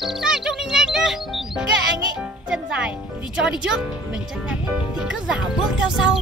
Sao anh Trung đi nhanh thế Kệ anh ấy Chân dài thì cho đi trước. Mình chân ngắn ấy, thì cứ dảo bước theo sau.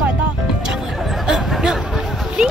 Còi to Cho mời Ừ được. Đi.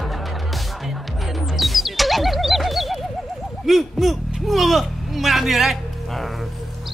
Ngư, ngư, ngư, ngư. Mày làm gì ở đây?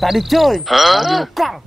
Ta đi chơi. Hả? Đi một cọng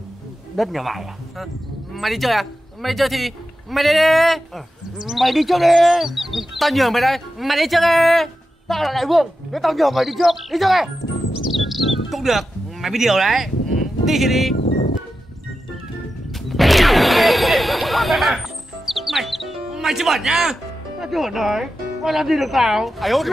Đất nhà mày à? Hả? Mày đi chơi à? Mày đi chơi thì mày đi đi. Mày đi trước đi. Tao nhường mày đây, mày đi trước đi. Tao là đại vương Nếu tao nhờ mày đi trước Đi trước đi Cũng được, mày biết điều đấy. Đi thì đi. Mày, mày chưa bẩn nhá. Tao chưa nói Mày làm gì được tao? Ai ốt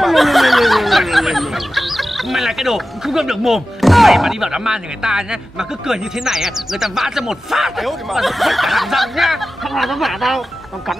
Mày là cái đồ không gấp được mồm. Mày mà đi vào đám ma nhà người ta nhá Mà cứ cười như thế này á, người ta vã cho một phát. Ai ốt mà? Hết cả hàm răng nhá. Không là tao vả tao. Tao cắn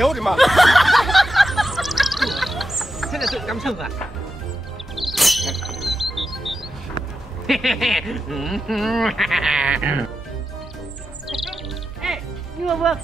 Thế là tự cắm sừng à? Ê, như mà Vương,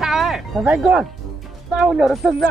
sao ấy? Thằng danh con Tao nhờ nó sừng ra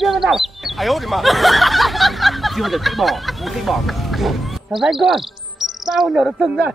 Chưa cái nào Ai ốt mà. Chưa được cái bò, muốn cái bò Thằng danh con Tao nhờ nó sừng ra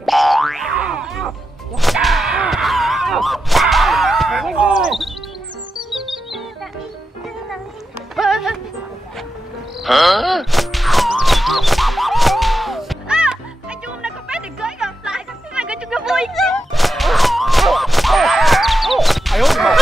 Thằng danh con À, anh Trung hôm nay có bé để cưới kìa. Lại thế này cưới chung cho vui. Ai ốt mà.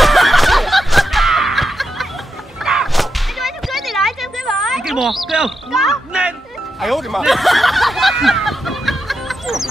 Anh Trung anh Trung cưới gì đấy? Cho em cưới với. Cái bò, cái không? Có. Lên Ai ốt mà.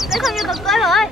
Đấy không như còn cưới rồi.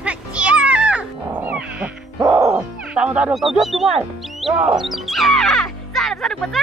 Tao mà ra được tao giết chúng mày. Yeah Ra sao được bật ra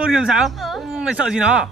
Vương thì làm sao? Mày sợ gì nó?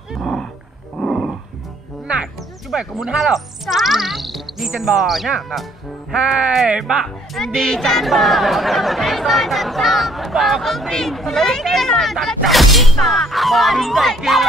Này, chúng mày có muốn hát không? Có Đi chân bò nhá. Nào. Hai, ba. Đi chân bò. Hay roi chân trâu Bò. Không tin Lấy cái roi chân trâu đi bò. Bò đứng dậy kêu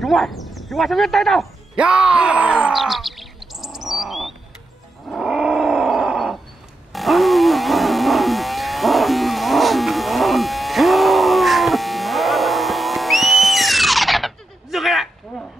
Chúng mày Chúng mày sẽ biết tay tao Yeah!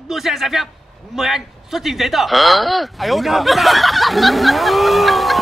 Đua xe trái phép. Mời anh xuất trình giấy tờ. Ốt mà Áo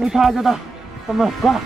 Đưa tha cho tao. Tao mệt quá.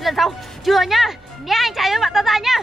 Lần sau chưa nhá. Nhé anh trai với bạn tao ra nhá.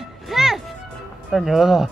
Tao nhớ rồi.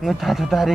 Ngươi tha cho ta đi.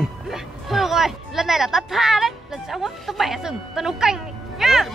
Thôi được rồi, lần này là tao tha đấy. Lần sau á, tao bẻ sừng, tao nấu canh nhá.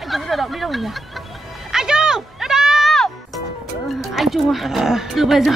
Anh Trung đợi đợi đi đâu nhỉ? Anh Trung, đợi đâu? Anh Trung à, từ bây giờ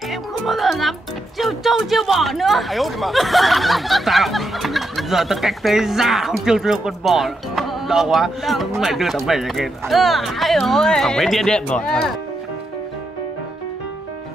Em không bao giờ dám chiêu trâu chiêu bò nữa. Tao Giờ tao cách tới già không chưa đưa con bò. Nữa. Đau quá. Mày đưa tao về cho kia. Ờ, ai ơi. Thằng mấy điểm rồi.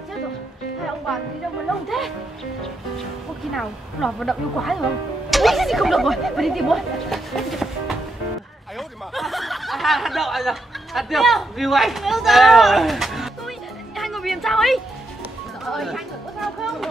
Chết rồi, hai ông bà đi đâu mà lâu thế? Có khi nào lọt vào động yêu quái rồi? Không Ui, cái gì không được rồi, phải đi tìm thôi Hạt hạt đậu à Hạt tiêu Đi quay Yêu rồi Ui, hai người bị làm sao ấy ơi, hai người có sao không?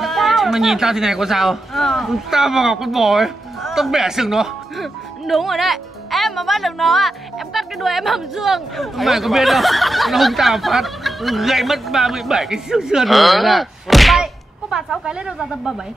Làm sao Mà nhìn tao thế này có sao? Ờ, Tao vào gặp con bò ấy Tao bẻ sừng nó. Đúng rồi đấy. Em mà bắt được nó à, em cắt cái đuôi em hầm xương. Mày có biết không Nó hung tao phát Gãy mất 37 cái xương sườn rồi là Vậy, có bà sáu cái lên đâu ra tầm bà bảy?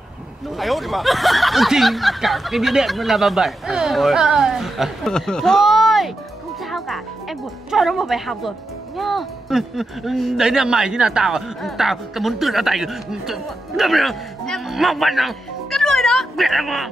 Thì cả cái địa điểm nó là 37 Ôi Ờ, Thôi, không sao cả. Em vừa cho nó một bài học rồi Nhá Đấy là mày chứ là tao à? Tao, tao muốn tự ra tay Đâm nó Mong bắn nó Cái đuôi đó Bẻ nó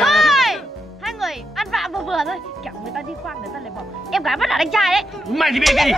Thôi Hai người ăn vạ vừa vừa thôi Kiểu người ta đi qua người ta lại bảo Em gái bắt là đánh trai đấy Mày thì biết cái gì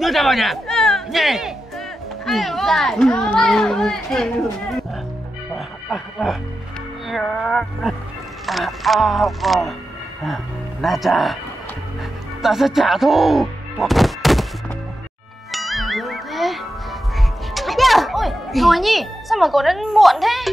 Đưa tao vào nhà Nhé Giải Na cha Ta sẽ trả thù. Ôi, Thùa Nhi, sao mà cậu đến muộn thế?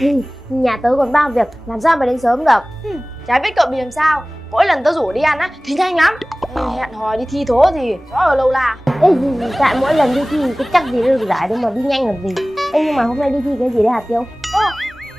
Ừ, nhà tớ còn bao việc làm sao mà đến sớm được? Chả biết cậu bị làm sao. Mỗi lần tớ rủ đi ăn á, thì nhanh lắm. Ê, Hẹn hò đi thi thố thì rõ ở lâu là Ê gì tại mỗi lần đi thi cái chắc gì được giải đâu mà đi nhanh làm gì. Ê nhưng mà hôm nay đi thi cái gì đấy hạt tiêu? Ô,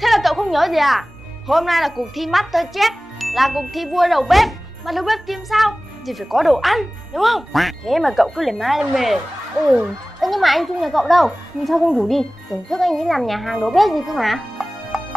thế là cậu không nhớ gì à? Hôm nay là cuộc thi Master Chef Là cuộc thi vua đầu bếp. Mà đầu bếp tìm sao? Thì phải có đồ ăn, đúng không? Thế mà cậu cứ làm mai làm mề Ừ Ê, nhưng mà anh Trung nhà cậu đâu? Nhưng sao không rủ đi? Tưởng trước anh ấy làm nhà hàng đầu bếp gì cơ mà.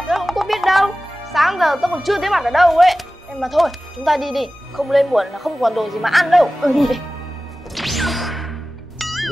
Tớ cũng có biết đâu. Sáng giờ tớ còn chưa thấy mặt ở đâu ấy. Nhưng mà thôi, chúng ta đi đi. Không lên muộn là không còn đồ gì mà ăn đâu. Ừ đi.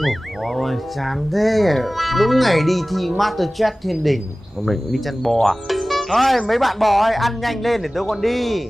Đi Ôi, chán thế. Đúng ngày đi thi Masterchef thiên đỉnh Mà mình cũng đi chăn bò à Thôi, mấy bạn bò ơi, ăn nhanh lên để tôi còn đi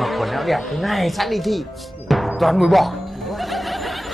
Mặc quần áo đẹp thế này sẵn đi thi Toàn mùi bò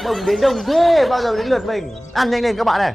bồng đến đồng thế, bao giờ đến lượt mình Ăn nhanh lên các bạn này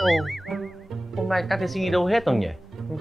Ồ, hôm nay các thí sinh đi đâu hết rồi nhỉ?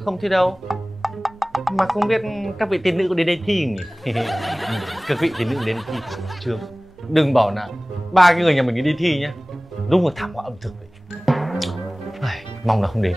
Không thi đâu. Mà không biết các vị tiên nữ có đến đây thi nhỉ? các vị tiên nữ đến thi trường. Đừng bảo là ba cái người nhà mình đi thi nhá. Đúng là thảm họa ẩm thực vậy. Mong là không đến.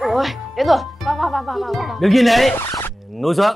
Ôi, đến rồi Vào vào vào vào vào vào Đứng nhìn đấy. Ngồi xuống.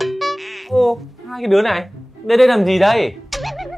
Ô, hai cái đứa này, đến đây làm gì đây?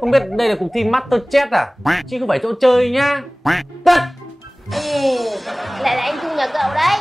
Không biết đây là cuộc thi Masterchef à? Chứ không phải chỗ chơi nhá. Tất. Ê, lại là anh Trung nhà cậu đấy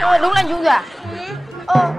Ờ, đúng là anh Trung rồi à? Ờ,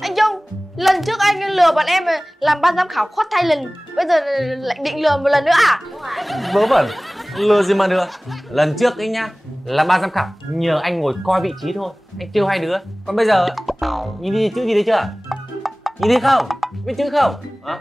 anh Trung Lần trước anh lừa bọn em làm ban giám khảo khoát thay lần Bây giờ lại định lừa một lần nữa à? Vớ vẩn. Lừa gì mà được. Lần trước ấy nhá, là ban giám khảo nhờ anh ngồi coi vị trí thôi. Anh tiêu hai đứa. Còn bây giờ nhìn đi chữ gì đấy chưa? Nhìn thấy không? Biết chữ không? Hả?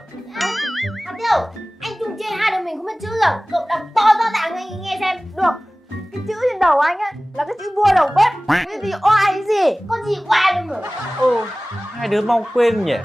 Hạt tiêu Anh Trung trên hai đứa mình không biết chữ rồi Cậu đọc to rõ ràng anh nghe xem Được Cái chữ trên đầu anh á là cái chữ vua đầu bếp Cái gì oai cái gì Con gì qua luôn rồi Ừ, hai đứa mau quên nhỉ.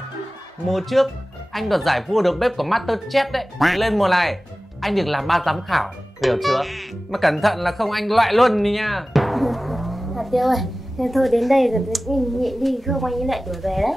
Mùa trước anh đoạt giải vua đầu bếp của Masterchef đấy. Lên mùa này anh được làm ban giám khảo. Hiểu chưa? Mà cẩn thận là không anh loại luôn đi nha. Hạt tiêu ơi Thế thôi đến đây rồi nhìn nhịn đi không anh ấy lại đuổi về đấy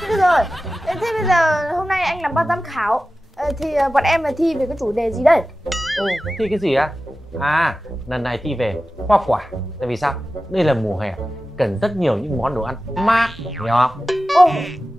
Thế được rồi Thế bây giờ hôm nay anh làm ban giám khảo Ờ, Thì ờ, bọn em là thi về cái chủ đề gì đây? Ừ, thi cái gì á? À, lần này thi về hoa quả. Tại vì sao? Đây là mùa hè, cần rất nhiều những món đồ ăn mát, hiểu không? Ồ,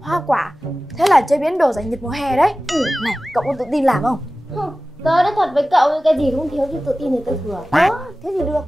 hoa quả Thế là chế biến đồ giải nhiệt mùa hè đấy ừ. Này, cậu có tự tin làm không? Không, Tớ nói thật với cậu cái gì cũng thiếu chứ tự tin thì tớ thừa. Ờ, thế thì được.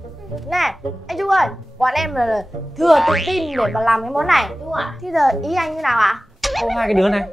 Này, anh Trung ơi Bọn em là, thừa tự tin để mà làm cái món này. Đúng ạ Thế giờ ý anh như nào ạ? Ô, hai cái đứa này,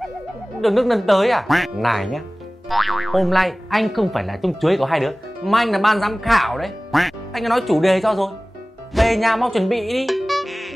đường nước lần tới à? Này nhá. Hôm nay anh không phải là trông chuối của hai đứa mà anh là ban giám khảo đấy. Anh đã nói chủ đề cho rồi. Về nhà mau chuẩn bị đi.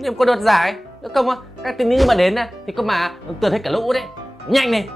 Điểm có đợt giải. Nếu không á? Các tình nữ mà đến này thì có mà tuyệt hết cả lũ đấy. Nhanh lên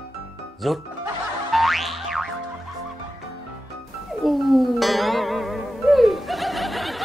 rút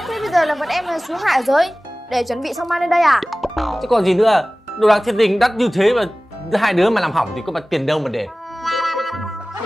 Thế bây giờ là bọn em xuống hạ giới Để chuẩn bị xong mang lên đây à? Chứ còn gì nữa đồ đạc thiên đình đắt như thế mà hai đứa mà làm hỏng thì có mà tiền đâu mà để.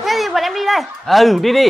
Thế thì bọn em đi đây. Ừ đi đi.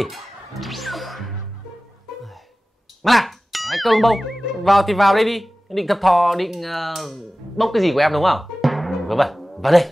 Mà này anh cơm bông. Vào thì vào đây đi. Định thập thò định uh, bốc cái gì của em đúng không? Vâng vậy vào đây.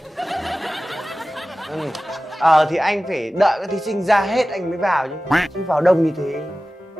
Ừ. ờ thì anh phải đợi các thí sinh ra hết anh mới vào chứ. Chứ vào đông như thế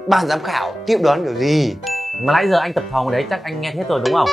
ban giám khảo tiếp đón kiểu gì? Mà nãy giờ anh tập ở đấy chắc anh nghe hết rồi đúng không?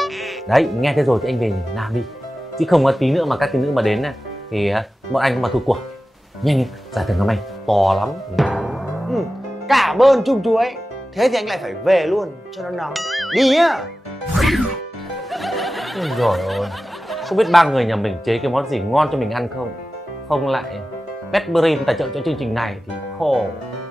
Đấy nghe thế rồi thì anh về làm đi. Chứ không có tí nữa mà các tí nữ mà đến này thì uh, bọn anh cũng mà thua cuộc. Nhanh giải thưởng năm anh to lắm. Ừ. cảm ơn chung chuối thế thì anh lại phải về luôn cho nó nóng. Đi nhá. Rồi ôi không biết ba người nhà mình chế cái món gì ngon cho mình ăn không không lại Petbrin tài trợ cho chương trình này thì khổ.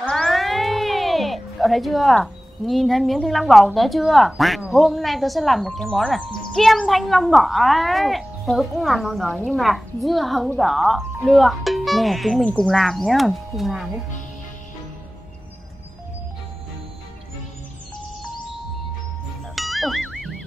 Đấy Cậu thấy chưa? Nhìn thấy miếng thanh long đỏ của tớ chưa? Hôm nay tớ sẽ làm một cái món là Kem thanh long đỏ ấy. Tớ cũng làm màu đỏ nhưng mà dưa hấu đỏ. Được. Nè chúng mình cùng làm nhá. Cùng làm đấy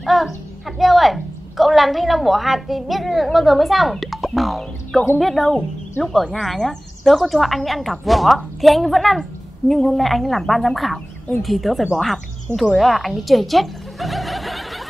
Ơ, hạt đeo ơi. Cậu làm thanh long bỏ hạt thì biết bao giờ mới xong Cậu không biết đâu Lúc ở nhà nhá Tớ có cho anh ấy ăn cả vỏ Thì anh ấy vẫn ăn. Nhưng hôm nay anh ấy làm ban giám khảo Nên thì tớ phải bỏ hạt. Nhưng thôi á anh ấy chê chết.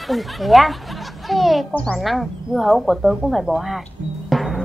Ừ, thế á? Thế có khả năng dưa hấu của tớ cũng phải bỏ hạt.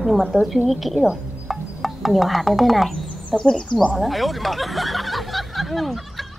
Nhưng mà tớ suy nghĩ kỹ rồi. Nhiều hạt như thế này Tớ quyết định không bỏ nữa. Ừ.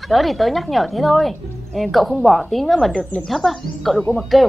Tớ thì tớ nhắc nhở thế thôi. Ê, Cậu không bỏ tí nữa mà được điểm thấp á. Cậu đừng có mà kêu.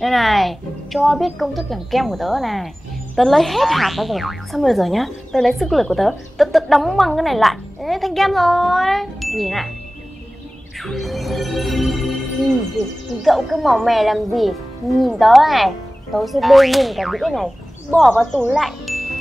Đây này Cho biết công thức làm kem của tớ này Tớ lấy hết hạt ra rồi. Xong bây giờ nhá Tớ lấy sức lực của tớ. Tớ, tớ đóng bằng cái này lại. Ê, thành kem rồi. Nhìn này Cậu cứ màu mè làm gì? Nhìn tớ này. Tớ sẽ bê nhìn cả đĩa này. Bỏ vào tủ lạnh.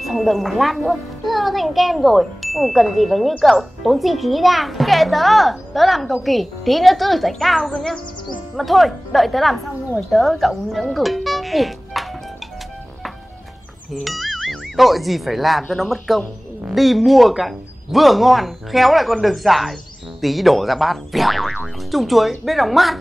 Xong đợi một lát nữa. Nó thành kem rồi. Không cần gì phải như cậu. Tốn chi khí ra. Kệ tớ. Tớ làm cầu kỳ. Tí nữa tớ được giải cao cơ nhá. Mà thôi Đợi tớ làm xong rồi tớ cậu nướng cử Nhìn thế. Tội gì phải làm cho nó mất công đi mua cái vừa ngon khéo lại còn được giải. Tí đổ ra bát phèo chung chuối biết lòng mát.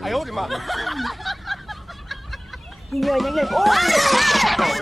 Người nhanh lên Ôi!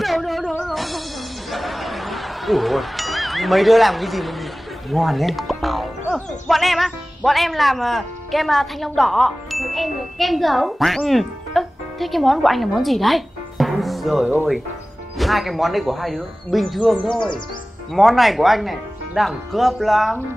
Đồ đồ đồ đồ ủa mấy đứa làm cái gì mà ngon thế ừ, Bọn em á Bọn em làm uh, kem uh, thanh long đỏ. Em là kem dấu Ừ Thế cái món của anh là món gì đấy? Ôi hai cái món đấy của hai đứa bình thường thôi. Món này của anh này đẳng cấp lắm.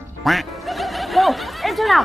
Đâu Em chưa nào.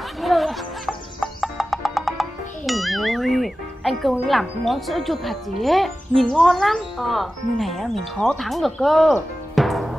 Ôi Anh công anh làm cái món sữa chua hạt gì ấy Nhìn ngon lắm. Ờ. Như này á mình khó thắng được cơ.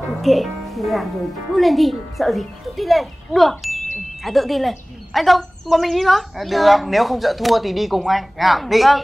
Ok Mình làm rồi. Cứ lên thi Sợ gì? Tự tin lên. Được. Hãy tự tin lên. Anh công Bọn mình đi thôi. À, được nếu không sợ thua thì đi cùng anh. Nào đi. Vâng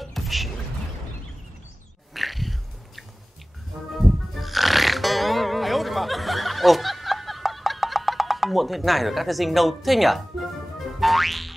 ô. Muộn thế này rồi các thí sinh đâu thế nhỉ?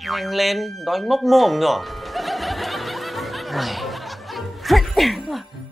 Nhanh lên đói mốc mồm rồi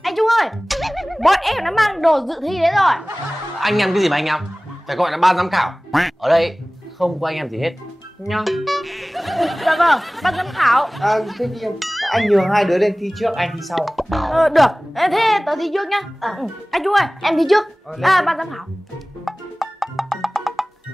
Anh Trung ơi Bọn em đã mang đồ dự thi đến rồi. Anh em cái gì mà anh em? Phải gọi là ban giám khảo. Ở đây không có anh em gì hết. Nhá Dạ vâng Ban giám khảo. À, thế thì anh nhường hai đứa lên thi trước anh thi sau. Ờ, Được. Thế tớ thi trước nhá. Ờ. ừ. Anh Trung ơi. Em thi trước. Ờ, À đi. ban giám khảo.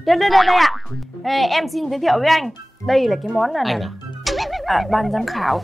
Đây đây đây đây ạ. Ê, Em xin giới thiệu với anh. Đây là cái món này anh này à? À, ban giám khảo.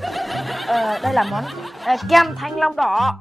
Ờ, đây là món à, kem thanh long đỏ.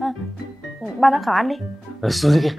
À, ban giám khảo ăn đi. Xuống dưới kia.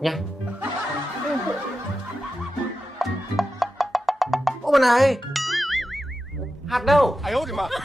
Nhanh bà này. Hạt đâu?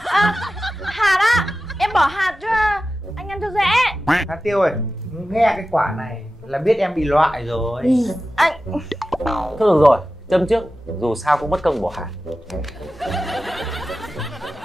À, hạt á em bỏ hạt cho anh ăn cho dễ. Hạt tiêu ơi nghe cái quả này là biết em bị loại rồi. Anh. Thôi được rồi châm trước dù sao cũng mất công bỏ hạt.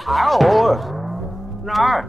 Áo ôi. Này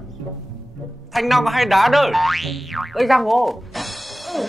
thanh long hay đá đời ấy giang hồ.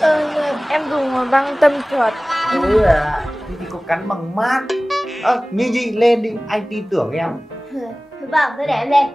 Ờ, em dùng băng tâm thuật. Thế à Thế thì có cắn bằng mát Ơ Nhi Nhi lên đi. Anh tin tưởng em. Vâng, tôi để em lên.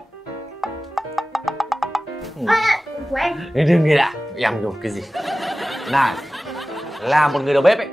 À, à, của em. Ê, đừng nghe đã. Em dùng cái gì? Này làm một người đầu bếp ấy.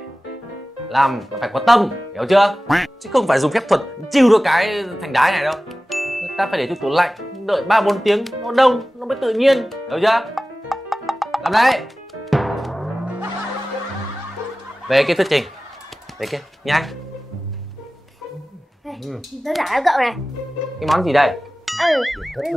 Làm là phải có tâm hiểu chưa? Chứ không phải dùng phép thuật chiêu được cái thành đá này đâu. Người ta phải để trong tủ lạnh đợi ba bốn tiếng nó đông nó mới tự nhiên hiểu chưa? Làm đây. Về cái thuyết trình. Về kia nhanh Tôi trả cho cậu này. Cái món gì đây? Ừ,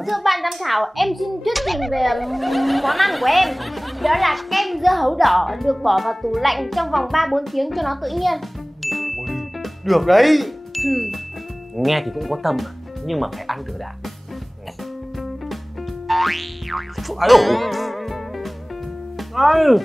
thưa ban giám khảo, em xin thuyết trình về món ăn của em. Đó là kem dưa hấu đỏ được bỏ vào tủ lạnh trong vòng 3-4 tiếng cho nó tự nhiên. Được đấy. Nghe thì cũng có tâm mà nhưng mà phải ăn thử đã Ái dồi Ây,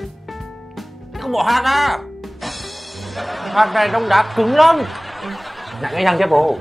Không bỏ hạt à. Hạt này trong đá cứng lắm Nặng ngay răng chép bồ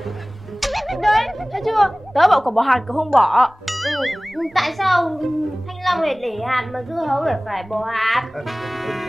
Đấy, thấy chưa? Tớ bảo cậu bỏ hạt cậu không bỏ. Ừ, Tại sao thanh long lại để hạt mà dưa hấu lại phải bỏ hạt?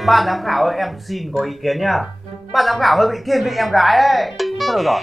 Ban giám khảo ơi em xin có ý kiến nhá. Ban giám khảo hơi bị thiên vị em gái ấy. Thôi được rồi.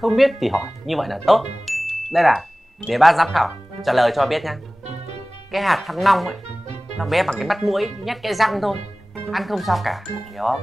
Không biết thì hỏi như vậy là tốt. Đây là để ban giám khảo trả lời cho biết nhá. Cái hạt thăng long ấy Nó bé bằng cái mắt mũi nhét cái răng thôi. Ăn không sao cả Hiểu không?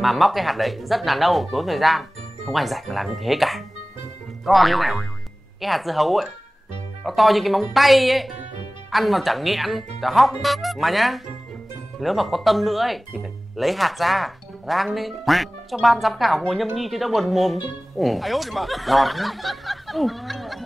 Mà móc cái hạt đấy rất là lâu tốn thời gian Không ai rảnh mà làm như thế cả. Còn như này Cái hạt dưa hấu ấy Nó to như cái móng tay ấy. Ăn mà chẳng nghẹn chả hóc. Mà nhá Nếu mà có tâm nữa ấy Thì phải lấy hạt ra Rang lên Cho ban giám khảo ngồi nhâm nhi chứ đã buồn mồm chứ. Ừ. Ngon lắm.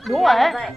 Đúng rồi đấy Vậy.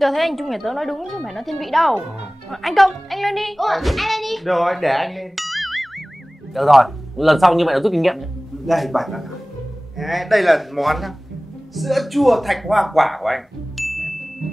Tớ thấy anh Trung nhà tớ nói đúng chứ không phải nói thiên vị đâu. Ờ, Anh Công, anh lên đi. Ủa, anh lên đi. Rồi để anh lên. Được rồi, lần sau như vậy là rút kinh nghiệm nhé. Đây giám khảo Đấy, Đây là món nhá Sữa chua thạch hoa quả của anh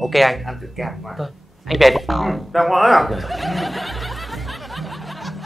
Ok anh, Ăn thử kèm mà Thôi. anh về đi. Ừ, Đang ngon lắm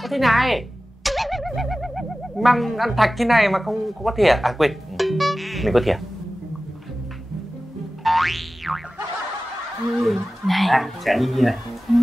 Có thế này. Mang ăn thạch thế này mà không, không có thìa. À quên, mình có thìa. Này, À, chả Nhi này ừ,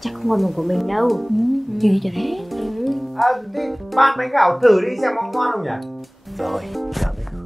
Chắc không ngon bằng của mình đâu ừ, gì chả thế ừ. À, thì ban bánh khảo thử đi xem có ngon không nhỉ? Rồi, giờ mới thử.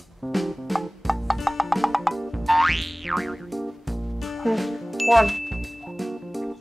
Ngon.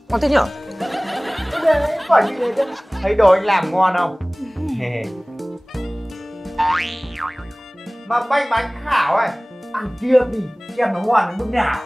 Ngon thế nhở? Đấy, Phải như thế chứ Thấy đồ anh làm ngon không? Mà bánh bánh khảo ấy Ăn kia đi xem nó ngon đến mức nào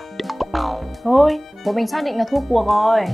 Thôi, bố mình xác định là thua cuộc rồi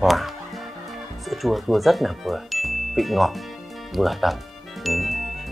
Wow. Sữa chua chua rất là vừa. Vị ngọt, vừa tầm. Ừ.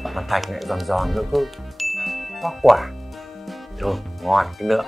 Mà thạch lại giòn giòn nữa cơ. Hoa quả. Trời, ngon cái nữa.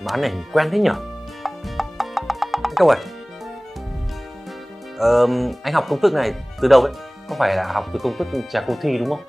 Món này quen thế nhở? Anh Công ơi. Ờ, anh học công thức này từ đâu ấy? Không phải là học từ công thức trà cô thi đúng không?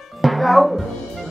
Không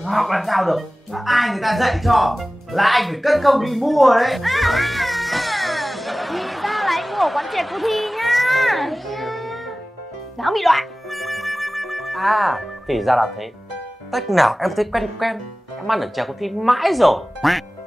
Học làm sao được Ai người ta dạy cho Là anh phải cất công đi mua đấy Thì ra là anh mua ở quán chè cô thi nhá Đáng bị loại À, thì ra là thế. Cách nào em thấy quen quen, em ăn ở trà cô thi mãi rồi.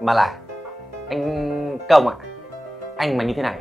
Mà lại, anh Công ạ, anh mà như thế này,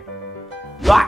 loại,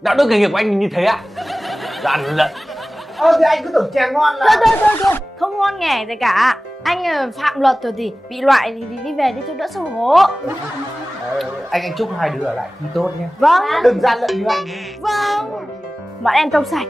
đạo đức nghề nghiệp của anh như thế ạ? Dạ, ăn lận. Ờ thì anh cứ tưởng chè ngon Thôi là thôi thôi thôi, không ngon nghẻ gì cả. Anh ờ, phạm luật rồi thì bị loại thì, thì đi về đi cho đỡ xấu hổ. Ờ, Anh anh chúc hai đứa ở lại thi tốt nhé. Vâng, Đừng gian lận như anh. Vâng. Bọn em trong sạch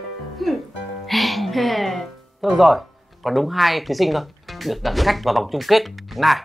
Thôi rồi, còn đúng hai thí sinh thôi, được đón khách vào vòng chung kết. Này,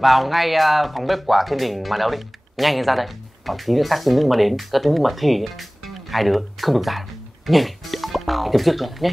vào ngay à, phòng bếp quả thiên đình mà đấu đi, nhanh lên ra đây. Còn tí nữa các thứ nước mà đến, các thứ nước mà thi ấy, hai đứa không được ra đâu. Nhanh, anh chấm dứt cho nhé.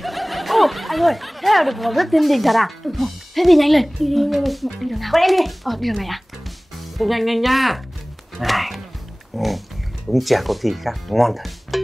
Ồ, anh ơi, thế là được vào rất thiên đình thật à? Ừ, thôi, Thế thì nhanh lên, đi đi đi, đi, đi đường nào? Bọn em đi. Ờ, đi đường này à? Tôi nhanh nhanh nha. Này, ừ, đúng chè có thi khác, ngon thật.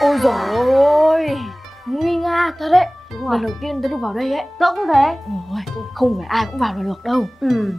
Ôi dồi ôi Nguy nga thật đấy. Đúng Lần đầu tiên tớ được vào đây ấy. Cậu cũng thế. Ôi, không phải ai cũng vào là được đâu. Ừ.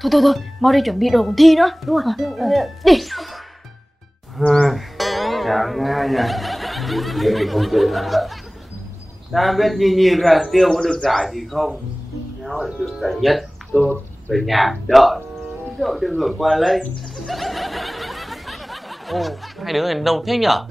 Thôi thôi thôi, mau đi chuẩn bị đồ còn thi nữa. Đúng rồi. Đi. Chán nghe nhỉ. Nhưng mình không chơi gian lận Ta biết Nhi Nhi ra tiêu có được giải gì không? Nó lại được giải nhất Tôi về nhà đợi. Đợi cho người qua lấy. Ô, hai đứa này đâu thế nhở?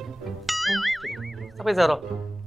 Sắp bây giờ rồi.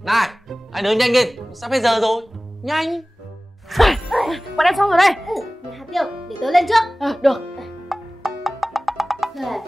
Này, hai đứa nhanh lên, sắp bây giờ rồi. Nhanh. Bọn em xong rồi đây Hạt tiêu, để tớ lên trước à, Được À,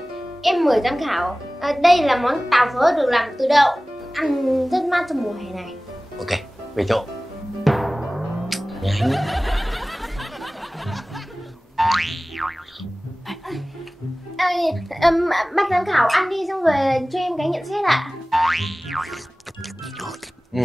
Em mời giám khảo à, Đây là món tàu phớ được làm từ đậu Ăn rất mát trong mùa hè này Ok, về chỗ. Nhanh. à, um, Bác giám khảo ăn đi xong rồi cho em cái nhận xét ạ Ừ.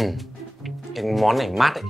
Cái món này mát đấy.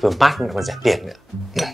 Vừa mát lại còn rẻ tiền nữa.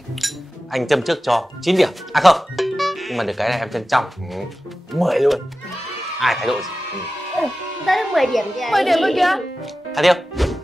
Anh châm trước cho 9 điểm. À không. Nhưng mà được cái này em trân trọng. Ừ. 10 luôn. Ai thái độ gì? Ừ. Tớ được 10 điểm kìa 10 điểm luôn kìa Thái Tiêu,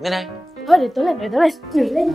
lên đây. Thôi để tớ lên để tớ lên Chuyển lên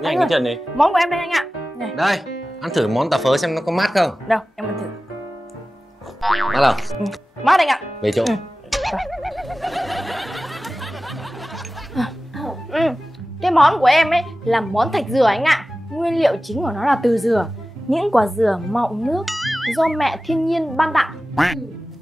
Nhanh cái chân đi. Món của em đây anh ạ Đây, ăn thử món tàu phớ xem nó có mát không. Đâu em ăn thử Mát không? Mát anh ạ Về chỗ. Ừ. Ừ. Cái món của em ấy là món thạch dừa anh ạ Nguyên liệu chính của nó là từ dừa Những quả dừa mọng nước Do mẹ thiên nhiên ban tặng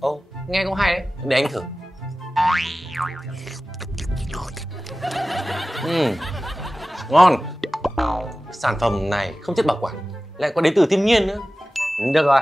Ô, nghe cũng hay đấy. Để anh thử. Ừm, ngon. Sản phẩm này không chất bảo quản, lại có đến từ thiên nhiên nữa. Được rồi,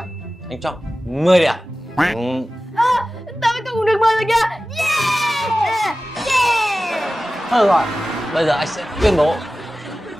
anh cho 10 điểm. Ừm, Tao mới cùng được mời rồi kìa Yeah Yeah Thôi rồi, bây giờ anh sẽ tuyên bố.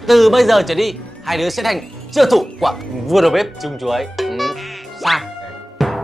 Từ bây giờ trở đi, hai đứa sẽ thành trợ thủ của vua đầu bếp chung chuối ừ. Sai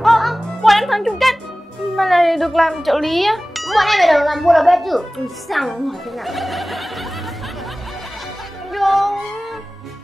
Ơ, bọn em thắng chung kết Mà lại được làm trợ lý á. Bọn em phải đầu làm vua đầu bếp chứ. Ừ, Sao mà hỏi thế nào?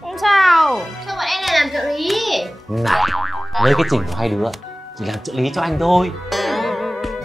Không Sao. Sao bọn em lại làm trợ lý? Này, lấy cái trình của hai đứa Chỉ làm trợ lý cho anh thôi.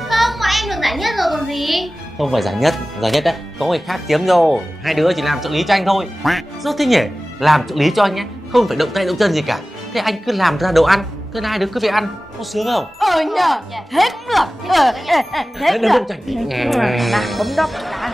Không, bọn em được giải nhất rồi còn gì Không phải giải nhất, giải nhất đấy Có người khác chiếm rồi Hai đứa chỉ làm trợ lý cho anh thôi Rất thích nhỉ Làm trợ lý cho anh nhé Không phải động tay động chân gì cả Thế anh cứ làm ra đồ ăn Thế hai đứa cứ về ăn Có sướng không? Ờ nhờ Thế cũng được Ờ, ờ, ờ, thế cũng được bấm đốc đã